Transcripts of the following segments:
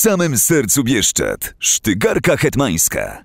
samym sercu Bieszczad. Sztygarka hetmańska.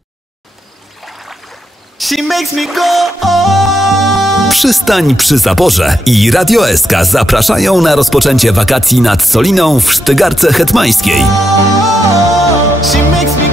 She makes me go on. Przystań przy Zaborze i Radio SK zapraszają na rozpoczęcie wakacji nad Soliną w Sztygarce Hetmańskiej.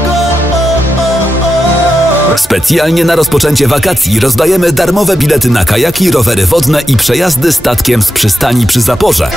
Go on. Specjalnie na rozpoczęcie wakacji rozdajemy darmowe bilety na kajaki, rowery wodne i przejazdy statkiem z przystani przy Zaporze.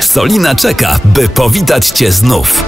Solina czeka, by powitać Cię znów.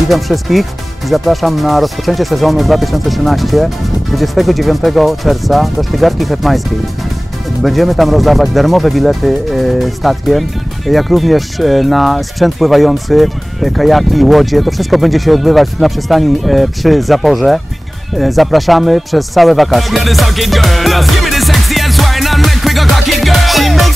Witam wszystkich i zapraszam na rozpoczęcie sezonu 2013 29 czerwca do Sztygarki Hetmańskiej. Będziemy tam rozdawać darmowe bilety e, statkiem, jak również e, na sprzęt pływający, e, kajaki, łodzie. To wszystko będzie się odbywać na przystani przy Zaporze. Zapraszamy przez całe wakacje.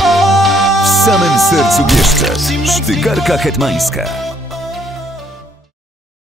On. W samym sercu Bieszczad. Sztygarka hetmańska.